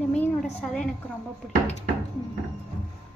இந்த மீனோட சதை எனக்கு ரொம்ப பிடிக்கும்.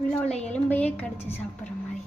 உள்ள உள்ள எலும்பையே கடிச்சு சாப்பிட்ற மாதிரி.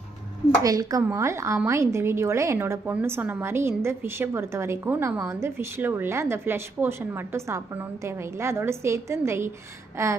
வெல்கம் ஆல் ஆமாம் இந்த வீடியோவில் என்னோடய பொண்ணு சொன்ன மாதிரி இந்த ஃபிஷ்ஷை பொறுத்த வரைக்கும் நம்ம வந்து ஃபிஷ்ஷில் உள்ள அந்த ஃப்ளஷ் போர்ஷன் மட்டும் சாப்பிடணும்னு தேவையில்லை. அதோடு சேர்த்து இந்த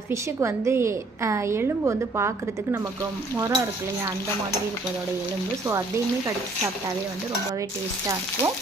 ஃபிஷ்ஷுக்கு வந்து எலும்பு வந்து பார்க்குறதுக்கு நமக்கு முறம் இருக்கு இல்லையா? அந்த மாதிரி இருக்கும் அதோட எலும்பு. ஸோ அதையுமே கடித்து சாப்பிட்டாவே வந்து ரொம்பவே டேஸ்ட்டாக இருக்கும்.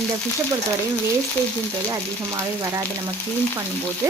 இந்த ஃபிஷ்ஷை பொறுத்த வரையும் வேஸ்டேஜ்ன்றது அதிகமாகவே வராது. நம்ம க்ளீன் பண்ணும்போது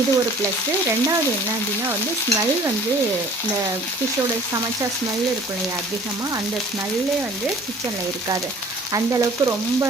இது ஒரு ப்ளஸ்ஸு ரெண்டாவது என்ன அப்படின்னா வந்து ஸ்மெல் வந்து இந்த ஃபிஷ்ஷோட சமைச்சா ஸ்மெல் இருக்கும் இல்லையா? அதிகமாக அந்த ஸ்மெல்லே வந்து கிச்சனில் இருக்காது. அந்த அளவுக்கு ரொம்ப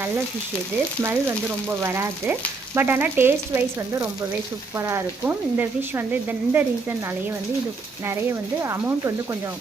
நல்ல ஃபிஷ் இது. ஸ்மெல் வந்து ரொம்ப வராது. பட் ஆனால் டேஸ்ட் வைஸ் வந்து ரொம்பவே சூப்பராக இருக்கும். இந்த ஃபிஷ் வந்து இந்த இந்த ரீசன்னாலேயே வந்து இது நிறைய வந்து அமௌண்ட் வந்து கொஞ்சம்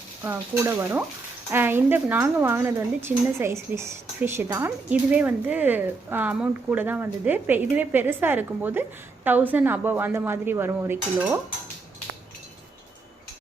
கூட வரும். இந்த நாங்கள் வாங்கினது வந்து சின்ன சைஸ் ஃபிஷ் ஃபிஷ்ஷு தான். இதுவே வந்து அமௌண்ட் கூட தான் வந்தது. பெ இதுவே பெருசாக இருக்கும்போது தௌசண்ட் அபவ் அந்த மாதிரி வரும் ஒரு கிலோ.